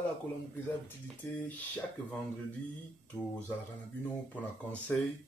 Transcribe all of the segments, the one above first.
Tala kolamuka eza utilité chaque vendredi tozalaka na bino mpo na conseil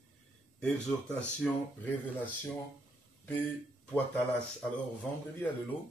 exhortation révélation mpe poitalas alors vendredi ya lelo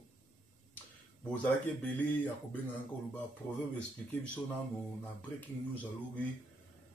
bozalaki ebele ya kobenga yango koloba proverbe explike biso nano na breaking news alobi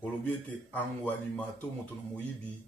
olobi ete angwalima to moto na moyibi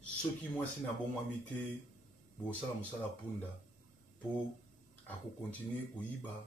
soki mwasi na bongwami te bosala mosala punda mpo akokontinue koyiba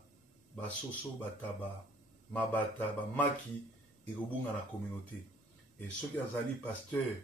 ba soso ba taba mabata ba maki ekobunga na communaute et soki azali pasteur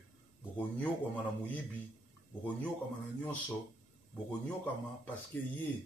bokoniokwama na moyibi bokoniokwama na nionso bokoniokwama parce que ye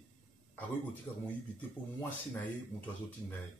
akoki kotikaka moyibi te mpo mwasi na ye moto azotinda ye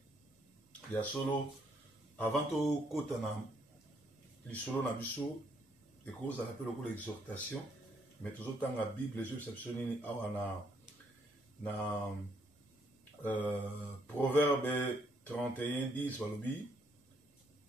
ya solo avant tokota na lisolo na biso ekozala mpe lokola exhortation mais tozotanga bible ezoyebisa biso nini awa na na euh, proverbe 31, 10, Walobi,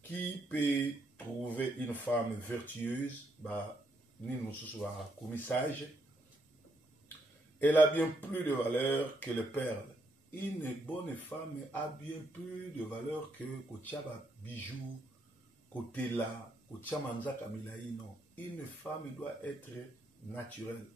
qui peut trouver une femme vertueuse, bah, ni soit commissage, elle a bien plus de valeur que les perles. Une bonne femme a bien plus de valeur que Kotiaba Bijou, Kotela, Kochamanza Kamilaï. Non, une femme doit être naturelle.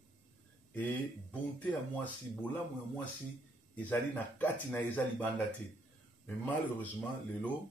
Et bonte ya mwasi, bolamu ya mwasi ezali na kati na ye, eza libanda te. Mais malheureusement, lelo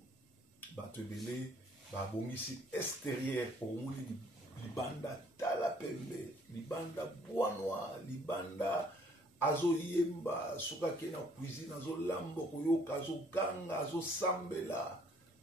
bato ebele babongisi exterieur, omoni libanda tala pembe, libanda bois noir, libanda azoyemba soki ake na cuisine azolamba koyoka azoganga azosambela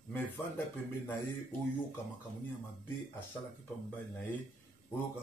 me vanda pembeni na ye oyoka makambo nini ya mabe asalaki mpa mobali na ye oyoka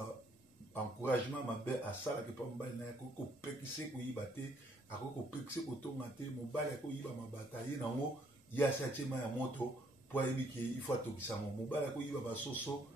encouragement mabe asalaka epa mobali naye akoki kopekisa ye koyiba te akoki kopekisa ye kotonga te mobali akoki koyiba mabata ye nango ye asi atie mai ya moto mpo ayebi ke ifo atokisa yango mobali akoki koyiba basoso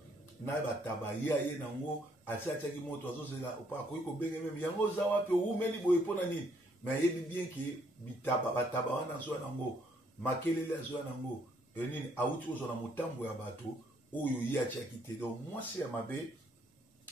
na bataba ye aye nango asi atiaki moto azozela opa akoki kobenge meme yango oza wapi owumeli boye mpo na nini me ayebi bien ke bitaba bataba wana azoya nango makelele azoya nango enini awuti kozwa na motambo ya bato oyo ye atiaki te donc mwasi ya mabe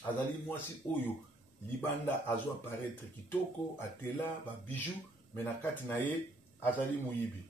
azali mwasi oyo libanda azo apparaître kitoko atela ba bijoux mais na kati na ye azali moyibi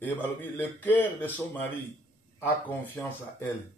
et balobi le cœur de son mari a confiance à elle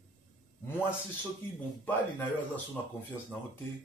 mwasi soki mobali na yo aza so na confiance na yo te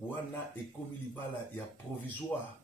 wana ekomi libala ya provisoire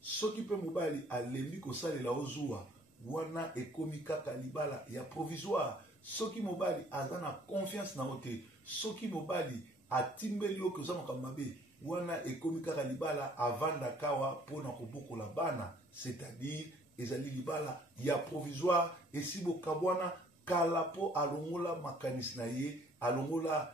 Soki pe mobali alembi kosalela yo zuwa, wana ekomi kaka libala ya provisoire. Soki mobali aza na confiance na yo te, soki mobali atimbeli yo que oza makambo mabe, wana ekomi kaka libala avanda kawa po na kobokola bana, c'est à dire ezali libala ya provisoire, esi bokabuana kala po alongola makanisi na ye, alongola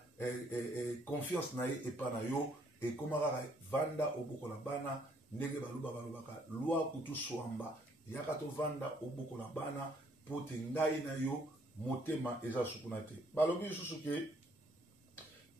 eh, eh, eh, confiance na ye epa na yo, ekoma kaka vanda obokola bana, Ndenge baluba balobaka lwa kutu swamba yaka tovanda obokola bana po te ngai na yo motema eza sukuna te balobi lisusu ke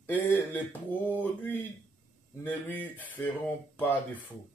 et les produits ne lui feront pas défaut.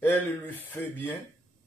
Elle lui fait bien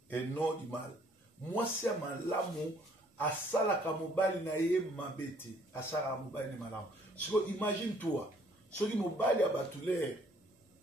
et non du mal. Mwasi ya malamu asalaka mobali na ye mabe te asalaka mobali na malamu siko imagine toi soki mobali ya batuler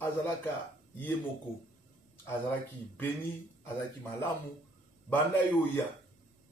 azalaka ye moko azalaki beni azalaki malamu banda ye oya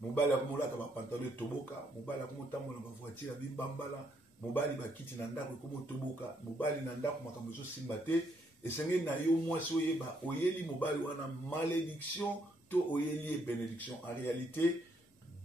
mobali akomolata bapantalo etoboka mobali akomotambola bavoitire ya bimbambala Mobali ba kiti na ndako ekomo toboka mobali na ndako makambo ezo simba te esengeli na yo mwasi oyeba oyeli mobali wana malediction to oyeli ye benediction en réalité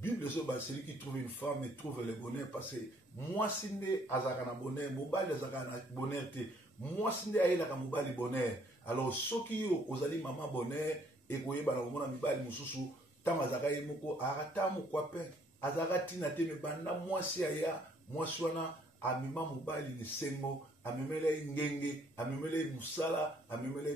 bible ezo ba celui qui trouve une femme et trouve le bonheur parce que mwasi nde azalaka na bonheur mobali azalaka na bonheur te mwasi nde ayelaka mobali bonheur alors soki yo ozali mama bonheur ekoyebana komona mibali mosusu ntango azalaka ye moko ata mokwape Azalaka tina te mais banda mwasi aya mwasi wana amema mobali na esengo amemela ye ngenge amemela ye mosala amemela ye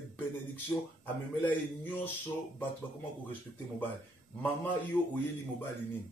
benediction amemela ye nyonso bato bakoma korespecte mobali mama yo oyeli mobali nini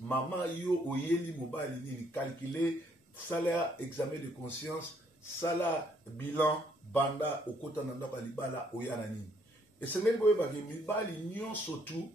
mama yo oyeli mobali nini calcule sala examen de conscience sala bilan banda okota na ndako ya libala oya na nini esengeli boyebake mibali nyonso tu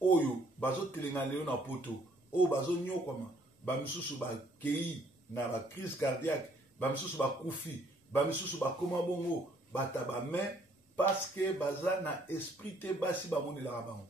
oyo bazotelenga lelo na poto oyo bazonyokwama bamisusu bakei na bacrise cardiaque bamisusu bakufi bamisusu bakoma bongo bata bame parceke baza na esprit te basi bamonelaka bango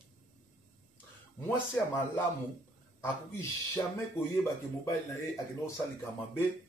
mwasi ya malamu akoki jamais koyeba ke mobali na ye akenda kosalika mabe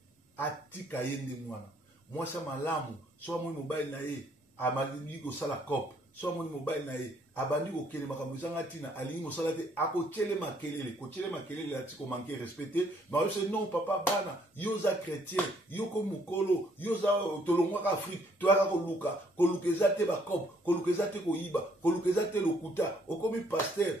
atika ye ndenge wana mwasi ya malamu so amoni mobali na ye abandi kosala cop so amoni mobali na ye abandi kokende makambo ezanga ntina alingi mosala te akotyele makelele kotyele makelele elati komanke respect te baoyebisa non papa bana yo oza chrétien yoko mokolo yo oza tolongwaka afrike toyaka koluka koluka eza te bacope koluka eza te koyiba koluka eza te lokuta okomi paster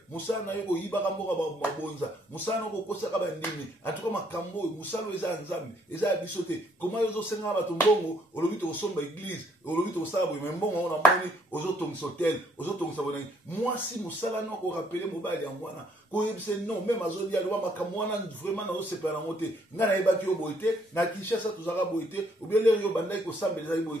mosala na yo koyibaka mboka babonza mosala na yo kokosaka bandimi antuka makambo oyo mosala oyo eza ya nzambe eza ya biso te koma yo ozosenga bato mbongo olobi tokosomba eglize olobi tokosala boye mai mbongo yango namoni ozotongisa hotel ozotongisa bonangi mwasi mosala no korapele mobali yango wana koyebisa no meme azoli aloba makambo wana vraiment nazosepela nango te ngai nayebaki yo boye te na kinshasa tozalaka boye te obielere yo bandaki kosambela ezali boye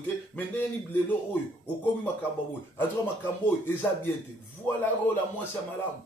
te mai ndenge nini lelo oyo okomi makambo ya boye atuka makambo oyo eza bien te voilà role ya mwasi ya malamu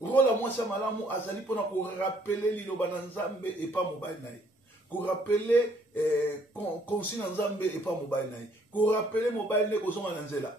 Role ya mwasi ya malamu azali mpo na korapele liloba na Nzambe epa mobali na ye korapele eh, konsi na Nzambe epa mobali na ye korapele mobali nde kozonga na nzela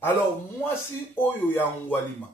alors mwasi oyo ya ngwalima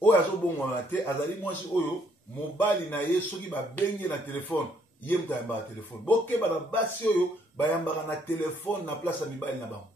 oyo azobongwana te azali mwasi oyo mobali na ye soki babengi na telefone ye moto ayambaka telefone bokeba na basi oyo bayambaka na telefone na place ya mibali na bango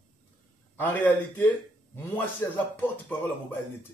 en réalité mwasi aza porte parole ya mobali ne te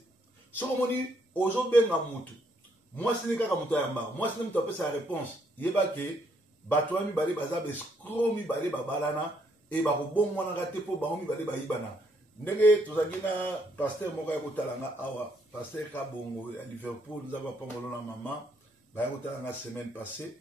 soki omoni ozobenga motu mwasi ne kaka moto ayamba mwasi ne moto apesa réponse yeba ke bato wana mibale baza baescro mibale babalana e bakobongwanaka te mpo bango mibale bayibana ndenge tozalaki na paster moko ya kotala nga awa paster kabongo ya liverpool nzambe apambolona mama baya kotala nga semaine passée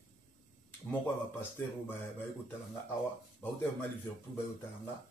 moko ya ba pasteur oyo baye kotala nga awa bauta vrema liverpool baye kotala nga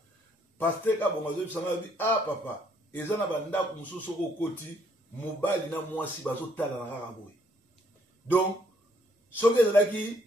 pasteur kabongo azoyebisa nga bi ah papa eza na bandako mosusu soki okoti mobali na mwasi bazotalana kaka boye donc soki ezalaki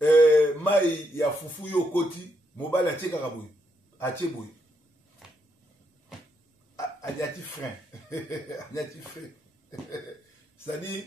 eh, mai ya fufu yo okoti mobali atie kaka boye atie boye anyati frein anyati frein c'est-à-dire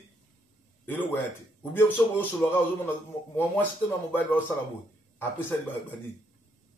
eloko ya te obie biso boyosolaka ozomona mwa mwasi te na mobali baosala boye apesani banini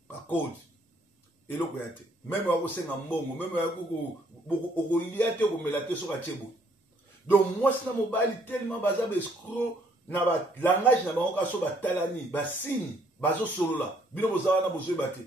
bakode eloko ya te meme wakosenga mbongo meme okolia te okomela te soki atie boye donc mwasi na mobali telema baza baescro na balangage na bango kaso batalani basini bazosolola bino boza wana bozoyeba te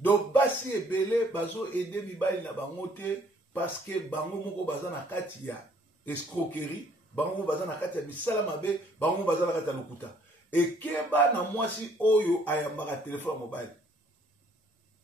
donc basi ebele bazoede mibali na bango te parce que bango moko baza na kati ya escroquerie bango moko baza na kati ya misala mabe bango moko baza na kati ya lokuta ekeba na mwasi oyo ayambaka telefone ya mobali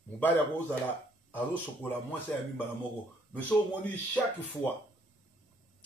mobali akozala azosokola mwasi ayambi mbala moko mais soki omoni chaque fois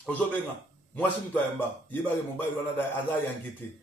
ozobenga mwasi moto ayamba yebake mobali wana da aza yanke te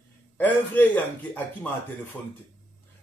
un vrai yanke akimaka telefone te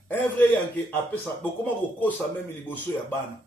un vrai yanke apesa bokoma kokosa meme liboso ya bana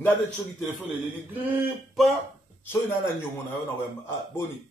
nga neti soki telefone eleli gripa soki naa na nyomo na yo na koyamba ah, boni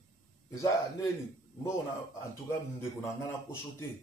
eza ndeni mbongo na antuka ndeko na nga nakoso te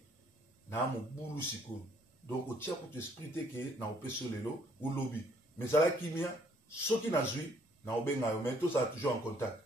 na mobulu sikoyo donc otia kutu esprit te ke na opesi yo lelo olobi mais zala kimia Soki nazui nakobenga yo mais tozala toujours en contact.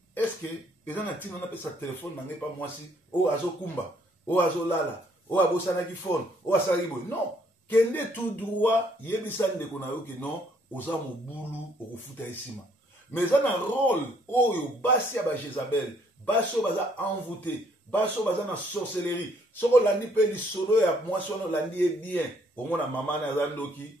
Est ce que eza na tina napesa telephone na ngai pa mwasi oyo azokumba oyo azolala oyo abosanaki phone oyo asalaki boye non kende tout droit yebisa ndeko na yo ke non oza mobulu okofuta ye nsima me eza na role oyo basi ya bajezabele basi oyo baza envoute basi oyo baza na sorcellerie soki olandi mpe lisolo ya mwasi wana olandi ye bien omona mama na aza ndoki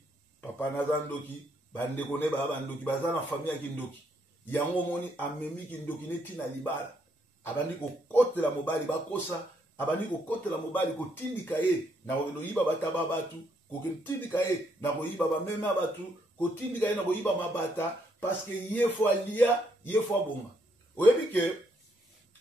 papa naza ndoki bandeko ne baa bandoki baza na famille ya kindoki yango omoni amemi kindoki ne ntina libala abandi kokotela mobali bakosa abandi kokotela mobali kotindika ye na koyiba bataba bato kotindika ye na koyiba bameme ya bato kotindika ye na koyiba mabata parce que ye fo alia ye fo abonga oyebi ke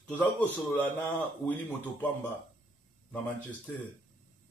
tozali kosolola na wili moto pamba na Manchester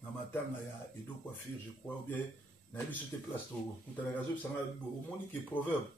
na matanga ya Edo Coiffure je crois ou bien nayebi so te place tokutanaka azokisa ngai bibo omoni ke proverbe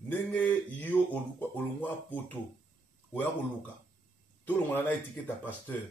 ndenge yo olongwa poto oya koluka tolongola na etiketa pasteur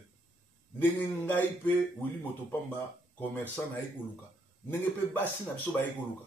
ndenge ngai mpe wili moto pamba commerçant naye koluka ndenge mpe basi na biso baye koluka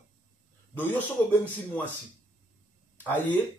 donc yo soki obengisi mwasi aye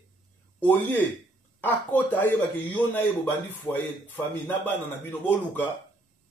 olie akota ayeba ke yo na ye bobandi foyer famille na bana na bino boluka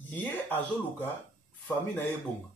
ye azoluka famille na ye ebonga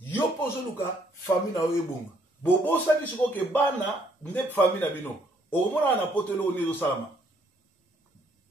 yo mpe ozoluka famille na yo ebonga bobosani sikoyo ke bana nde famille na bino okomonaka na poto eloko nini ezosalama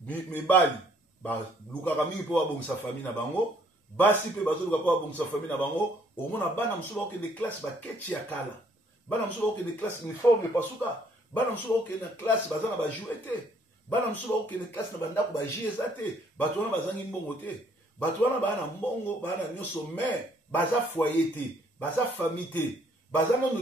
mibali balukaka mingi mpo babongisa famille na bango basi mpe bazoluka mpo babongisa famille na bango omona bana mosusu bakokende classe bakeci ya kala bana mosusu bakokende classe uniforme epasuka bana mosusu bakokende na classe baza na bajoue te bana mosusu bakokende classe na bandako baji eza te bato wana bazangi mbongo te bato wana baa na mbongo baa na nyonso mai baza foye te baza famille te baza nano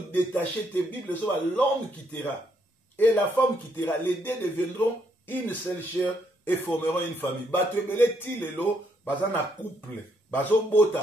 detache te bible ezoba l'homme kitera et la femme quittera les deux deviendront une seule chair et formeront une famille bato ebele ti lelo baza na couple bazobota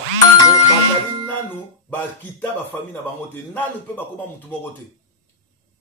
bazali nanu bakita bafamille na bango te nanu mpe bakoma motu moko te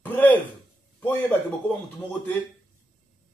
preuve mpo oyeba ke bokoma motu moko te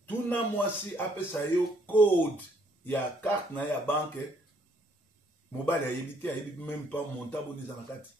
tuna mwasi apesa yo code ya karte na ye ya banke mobali ayebi te ayebi meme pas monta boni eza na kati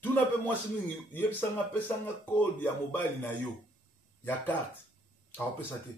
tuna mpe mwasi mingi yebisanga pesanga code ya mobali na yo ya carte akopesa te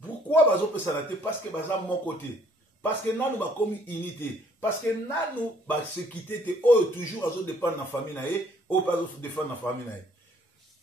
pourkui bazopesana te parceke baza moko te parceke nanu bakomi ini te parceke nanu basekite te oyo toujours azodependre na famille na ye oyo mpe azodefendre na famille na ye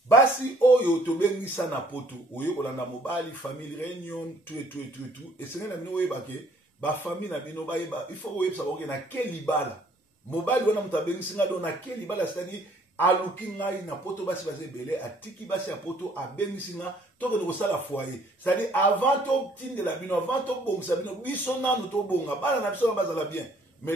basi oyo tobengisa na poto oye kolanda mobali famille reunion tuetuetuetu esengeli na bino oyebake bafamille na bino bayeba il faut koyebisa bango ke na ke libala mobali wana moto abengisi ngai do nake libala asitaki aluki ngai na poto basi baza ebele atiki basi ya poto abengisi nga tokende kosala foyer cestadire avant totindela bino avant tobongisa bino biso nanu tobonga bana na biso na bazala bien mais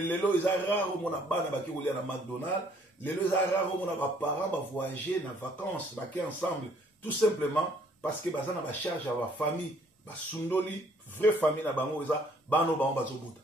lelo eza rare omona bana bake kolia na macdonald lelo eza rare omona baparent bavoyage na vacances bake ensemble tout simplement parce que baza na bacharge ya bafamille basundoli vrai famille na bango eza bana bango bazobota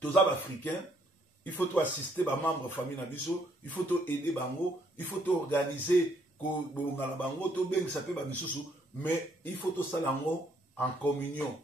toza baafricain il faut toassiste bamembre famille na biso il faut toaide bango il faut toorganize kobonga na bango tobengisa mpe bamisusu mais il faut tosala yango en communion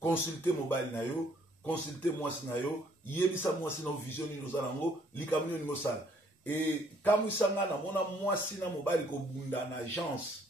consulte mobali na yo consulte mwasi na yo yebisa mwasi na yo vision nini oza na yango likambo nini olingi osala ekamwisa ngai namona mwasi na mobali kobunda na agence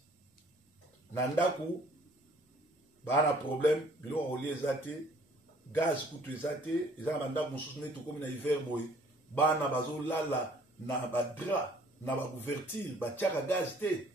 na ndako baa na problème biloko ya kolia eza te gaz kutu eza te eza na bandako mosusu neti tokomi na hiver boye bana bazolala na badra na bacouverture batiaka gaz te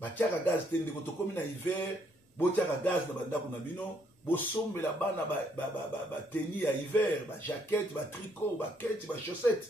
batiaka gaz te ndeko tokomi na hiver botiaka gaz na bandako na bino bosombela bana bateni ba, ba, ba, ya hiver bajaquette batricot baketi bachaussette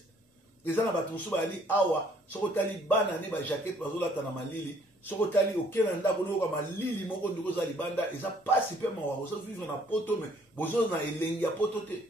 eza na bato mosusu bayali awa soki otali bana ne bajakete bazolata na malili soki otali oke na ndako oyoka malili moko ndeko oza libanda eza mpasi mpe mawa bozovivre na poto me bozo na elengi ya poto te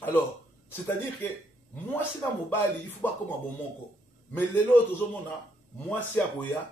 alors c'est-à-dire que mwasi na mobali il faut bakoma bomoko me lelo oyo tozomona mwasi akoya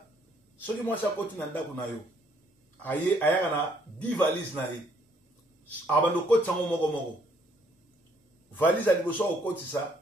soki mwasi akoti na ndako na yo aye ayaka na 10 valise na ye abanda okotisa yango moko moko valise ya liboso akokotisa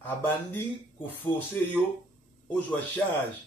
abandi koforce yo ozwa charge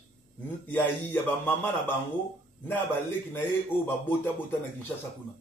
ya yi ya bamama na bango na ya baleki na ye oyo babota bota na kinshasa kuna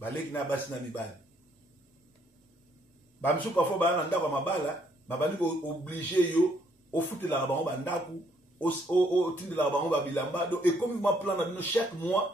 baleki na ya basi na mibali bamisusu parfois baya na ndako ya mabala babandi kooblige yo ofutelaka bango bandako otindelaka bango babilamba donc ekomi mwa plan na bino chaque mois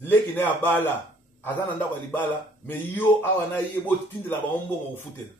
leki na ye abala aza na ndako ya libala me yo awa na ye botindela bango mbongo kofutela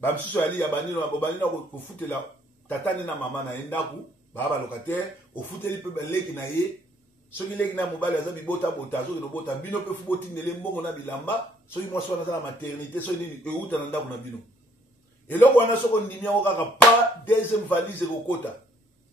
bamisusu ya liya banino babandi na kofutela tata nde na mama na ye ndako baa balocataire ofuteli mpe baleki na ye soki leki na mobali aza bibotabota azokende obota bino mpe fu botindele mbongo na bilamba soki mwasi wana aza na maternité soki nini euta na ndako na bino eloko wana soki ondimi yango kaka pa deuxième valise ekokota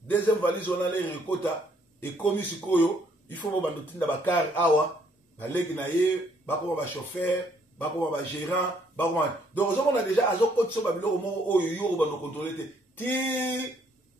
deuxième valise wana lere ekota ekomi sikoyo il faut bobanda otinda bakare awa baleki na ye bakoma bachauffeur bakoma bagérant bakoma donc ozomona déjà azokotisa babiloko moko oyo yo okobanda okontrole te ti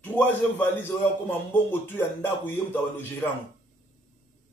troisième valise oyo akoma mbongo tu ya ndako ye moto abanda ogere yango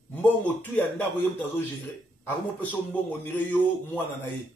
mbongo tu ya ndako ye moto azogere akomopesa mbongo nire yo mwana na ye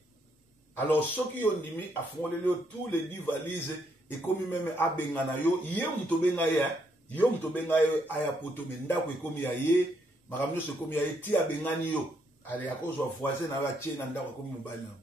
Alors soki yo ondimi afungoleli yo tous les dix valises ekomi meme abengana yo ye moto obenga ye hein? yo moto obenga ye aya poto me ndako ekomi ya ye makambo nyonso ekomi ya ye ti abengani yo ale akozwa voisin na yo atie na ndako ekomi mobali yango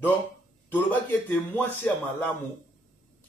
donc tolobaki ete mwasi ya malamu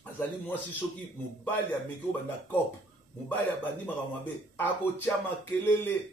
azali mwasi soki mobali ameki obanda cope mobali abandi makambo mabe akotya makelele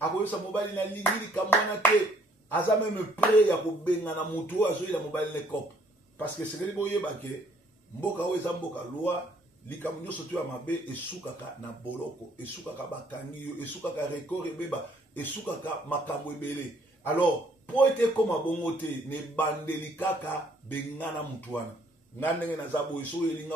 akoyebisa mobali nalingi likambo wana te aza meme pre ya kobengana motu oyo azoyela mobali na ekope parce que esengeli boyeba ke mboka oyo eza mboka loi likambo nyonso to ya mabe esukaka na boloko esukaka bakangi yo esukaka record ebeba esukaka makambo ebele alors mpo ete ekoma bongo te na ebandeli kaka bengana motu wana nga ndenge naza boye so oyeli nga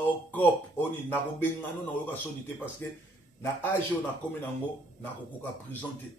ocop oni nakobengano na oyoka soni te parce que na age oyo nakomi nango nakokoka prison te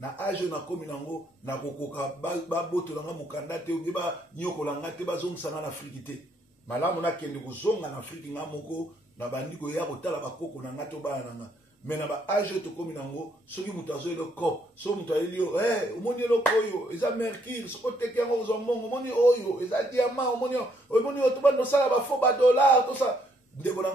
na age oyo nakomi nango nakokoka babotola nga mokanda te oye banyokola nga te bazongisa nga na afriki te malamu nakende kozonga na afriki nga moko nabandi koya kotala bakoko na nga to bana na nga mais na ba age oyo tokomi nango soki moto azwa eloko cop soki moto ayeli yo hey, eh, omoni eloko oyo eza mercure soki oteki yango ozwa mbongo omoni oyo eza diamant omoni omoni oyo tobanda tosala bafo badollar tosala ndeko na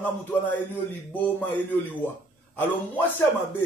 ngai moto wana ayeli yo liboma ayeli yo liwa alo mwasi ya mabe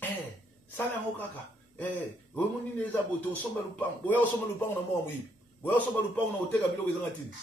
hey, eh, sala yango kaka hey, eh, omoni nde eza boye tosomba lupango boya kosomba lupango na mboka moyibi boya kosomba lupango na koteka biloko ezanga ntina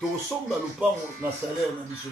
tokosomba lupango na salaire na biso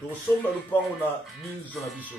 tokosomba lupango na minzo na biso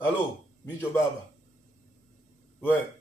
alo minjo baba we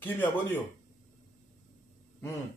kimia boni yo mm.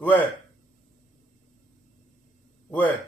we we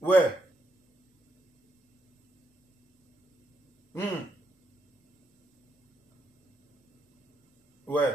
we Hmm. Ouais.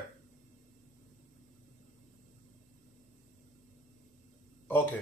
Ok.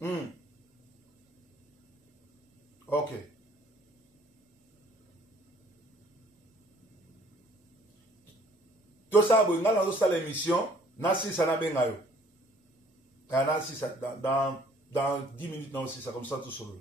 Hmm. Ok. tosala boye ngai nazosala émission nasilisa nabenga yo aya na sisa dans dans 10 minutes nao sisa comme ça tosolola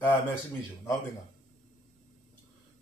ah merci mijo naobengaka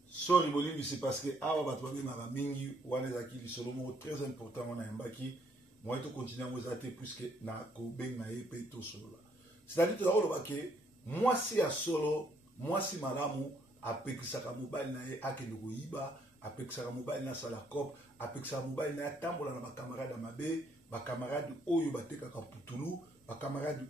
sori bolimbisi parce que awa bato babengaka mingi wana ezalaki lisolo moko très important wana yambaki moyen tokontinue yango eza te puisque nakobenga ye mpe tosolola c'est-à-dire toza koloba ke Mwasi ya solo, mwasi malamu, apekisaka mobali na ye akende koyiba, apekisaka mobali na sala cop, apekisaka mobali na ye atambola na bakamarade ya mabe, bakamarade oyo batekaka putulu, bakamarade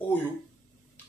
oyo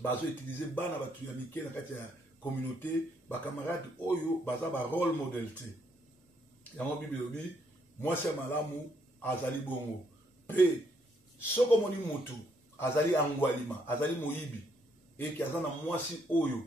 bazo utilize bana bato ya mike na kati ya communauté, bakamarade oyo baza ba role model te. Yango Bible elobi mwasi ya malamu azali bongo. Pe soki omoni moto azali angwalima azali moyibi eke aza na mwasi oyo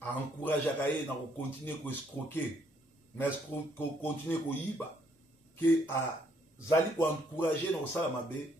encourageaka ye na kocontinue koescroke na kocontinue koyiba ke azali koencourage na kosala mabe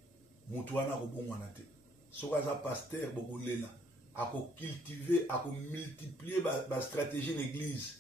moto wana akobongwana te soki aza paster bokolela akocultive akomultiplie bastratégie na église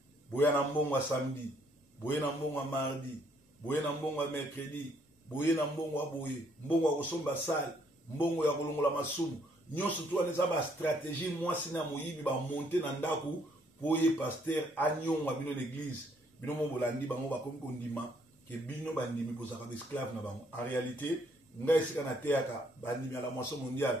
boya na mbongo ya samedi boye na mbongo ya mardi boye na mbongo ya mercredi boye na mbongo ya boye mbongo ya kosomba sale mbongo ya kolongola masumu nyonso tu wana eza bastratégie mwasi na moyibi bamonte na ndako mpo ye paster anyonga bino na eglize bino mo bolandi bango bakomi kondima ke bino bandimi kozalaka baesclave na bango en réalité ngai esika nateyaka bandimi ya la moisson mondiale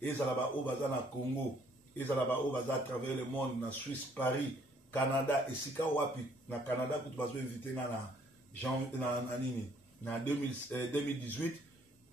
ezala baoyo baza na congo ezala baoyo baza à travers le monde na suisse paris canada esika wapi na canada kutu bazoinvite ngai na Jean, na, na nini na 2018 eh,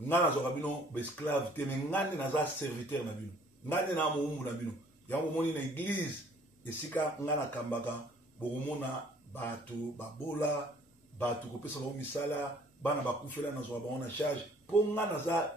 nga nazwaka bino baesclave te me nga nde naza serviteur na bino nga nde naa mowumbu na bino yango omoni na eglize esika nga nakambaka bokomona bato babola bato kopesa bango misala bana bakufela nazwaka bango na charge mpo nga naza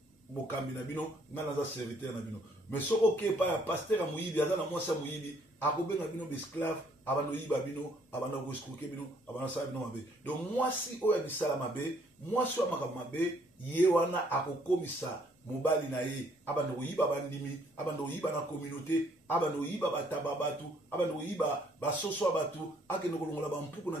bokambi na bino ngai naza serviteur na bino mais soki oke epai ya paster ya moyibi aza na mwasi ya moyibi akobenga bino baesclave abanda oyiba bino abanda koescroke bino abanda osala bino mabe donc mwasi oyo ya misala mabe mwasi oyo ya makambo mabe ye wana akokomisa mobali na ye abanda koyiba bandimi abanda koyiba na communauté abanda koyiba bataba ya bato abanda koyiba basoso ya bato akende kolongola bampuku na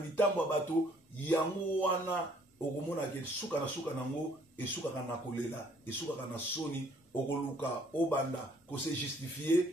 mitambo ya bato yango wana okomona ke suka na suka nango esukaka na kolela esukaka na soni okoluka obanda ko se justifier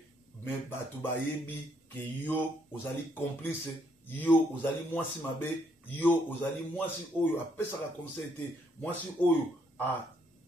mais bato bayebi ke yo ozali complice yo ozali mwasi mabe yo ozali mwasi oyo apesaka conseil te mwasi oyo a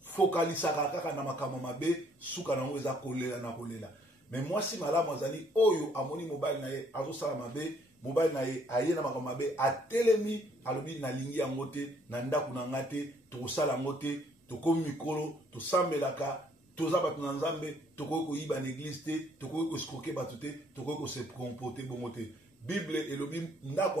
fokalisaka kaka na makambo mabe suka na yango eza kolela na kolela Mais mwasi malamu azali oyo amoni mobali na ye azosala mabe, mobali na ye aye na makambo mabe, atelemi alobi nalingi yango te, na ndako na ngai te, tokosala yango te, tokomi mikolo, tosambelaka, toza bato na Nzambe, tokoki koyiba na eglise te, tokoki koescroke bato te, tokoki kose comporte bongo te. Bible elobi ndako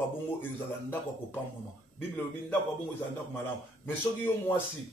ya bongo ezala ndako ya kopambwama. Bible elobi ndako ya bongo ezala ndako malamu. Mais soki yo mwasi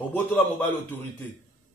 obotola mobali autorite,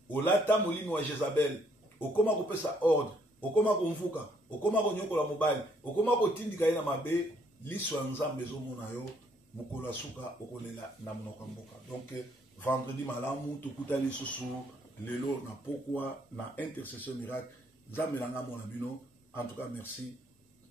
olata molimi wa jezabele okoma kopesa ordre okoma konvuka okoma konyokola mobali okoma kotindika ye na mabe liso ya nzambe ezomona yo mokolo ya suka okolela na monoko ya mboka donc vendredi malamu tokutani lisusu lelo na pokwa na intercession miracle nzambe na ngai amona bino en tout cas merci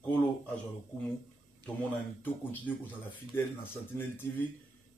nkolo azwa lokumu tomonani tokontinue kozala fidèle na sentinelle tv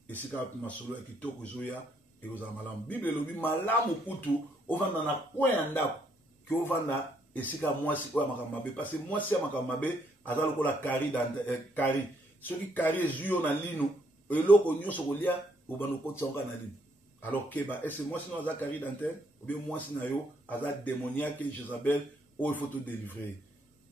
esika wapi masolo ya kitoko ezoya ekozala malamu bible elobi malamu kutu ovanda na coin ya ndako ke ovanda esika ya mwasi oyo ya makambo mabe parce mwasi ya makambo mabe aza lokola kari eh, kari soki kari ezwi yo na lino eloko nyonso kolia obanda okotisa ngo kaka na lino alors keba ese mwasi no aza kari dantene obie mwasi na yo aza demoniake jezabel oyo ifo todelivre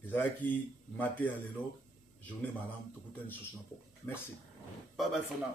ezalaki mate ya lelo journée malamu tokutani lisusu na po merci bye bye for now